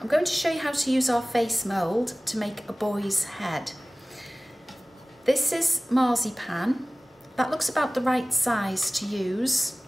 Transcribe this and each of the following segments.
I'm going to show you how to use our face mould to make a boy's head. This is marzipan. That looks about the right size to use.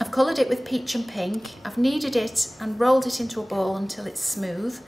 I've coloured it with peach and pink. I've kneaded it and rolled it into a ball until it's smooth.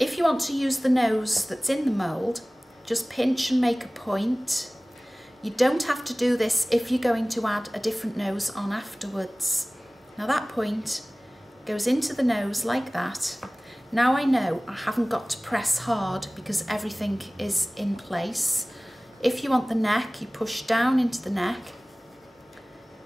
If you want to use the nose that's in the mould, just pinch and make a point. You don't have to do this if you're going to add a different nose on afterwards. Now that point goes into the nose like that. Now I know I haven't got to press hard because everything is in place. If you want the neck, you push down into the neck,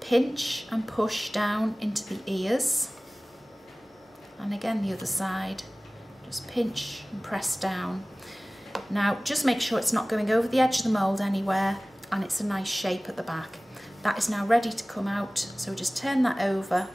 pinch and push down into the ears. And again the other side, just pinch and press down. Now just make sure it's not going over the edge of the mould anywhere and it's a nice shape at the back. That is now ready to come out, so just turn that over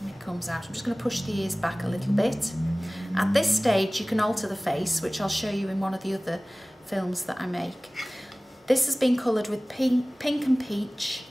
and it comes out. I'm just going to push the ears back a little bit. At this stage you can alter the face, which I'll show you in one of the other films that I make. This has been coloured with pink, pink and peach.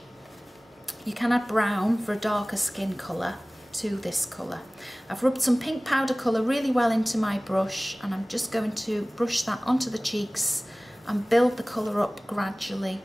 You can add brown for a darker skin colour to this colour. I've rubbed some pink powder colour really well into my brush and I'm just going to brush that onto the cheeks and build the colour up gradually.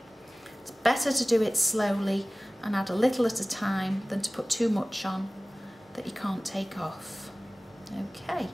It's better to do it slowly and add a little at a time than to put too much on that you can't take off. Okay.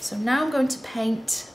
So now I'm going to paint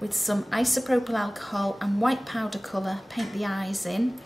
with some isopropyl alcohol and white powder colour, paint the eyes in.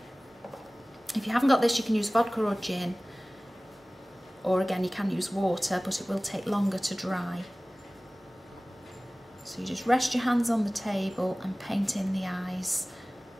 If you haven't got this, you can use vodka or gin. Or again, you can use water, but it will take longer to dry. So you just rest your hands on the table and paint in the eyes,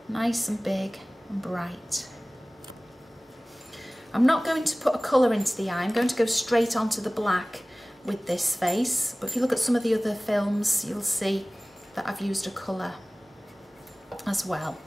nice and big and bright. I'm not going to put a colour into the eye, I'm going to go straight onto the black with this face. But if you look at some of the other films, you'll see that I've used a colour as well.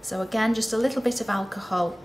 So again, just a little bit of alcohol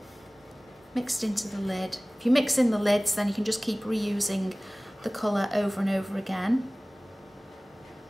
mixed into the lid. If you mix in the lids, then you can just keep reusing the colour over and over again.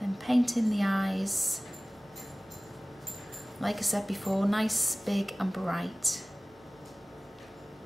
Then paint in the eyes. Like I said before, nice, big and bright.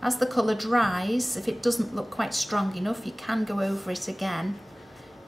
As the colour dries, if it doesn't look quite strong enough, you can go over it again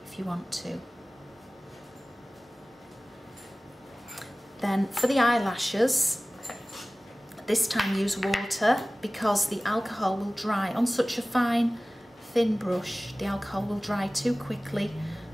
if you want to. Then for the eyelashes, this time use water because the alcohol will dry on such a fine thin brush. The alcohol will dry too quickly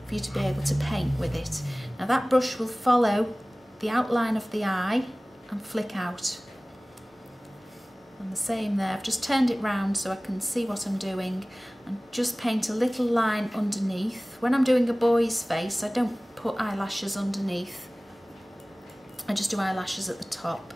for you to be able to paint with it. Now that brush will follow the outline of the eye and flick out and the same there. I've just turned it round so I can see what I'm doing and just paint a little line underneath. When I'm doing a boy's face I don't put eyelashes underneath. I just do eyelashes at the top.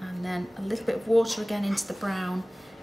And then a little bit of water again into the brown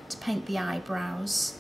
to paint the eyebrows.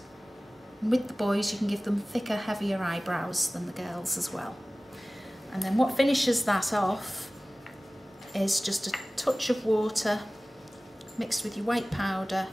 And with the boys you can give them thicker, heavier eyebrows than the girls as well. And then what finishes that off is just a touch of water mixed with your white powder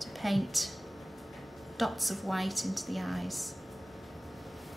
to paint dots of white into the eyes.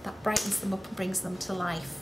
That brightens them up and brings them to life.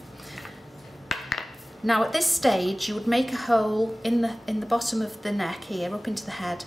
Now at this stage you would make a hole in the, in the bottom of the neck here up into the head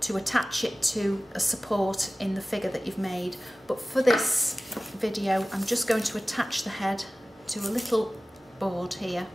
to attach it to a support in the figure that you've made but for this video I'm just going to attach the head to a little board here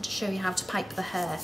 to show you how to pipe the hair.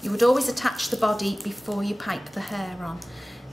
You would always attach the body before you pipe the hair on.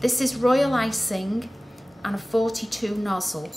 This is Royal Icing and a 42 nozzle.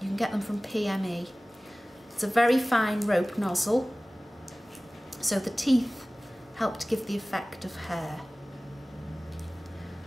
You can get them from PME. It's a very fine rope nozzle, so the teeth help to give the effect of hair.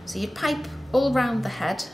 So you'd pipe all round the head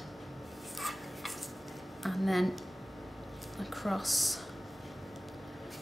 and then across.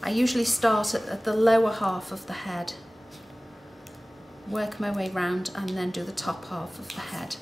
I usually start at, at the lower half of the head work my way round and then do the top half of the head.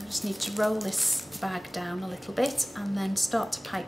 I just need to roll this bag down a little bit and then start to pipe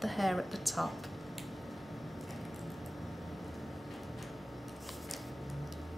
the hair at the top.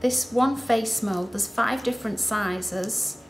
This one face mould, there's five different sizes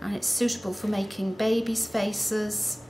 and it's suitable for making babies' faces,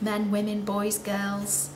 men, women, boys, girls,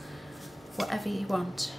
whatever you want.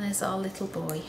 There's our little boy.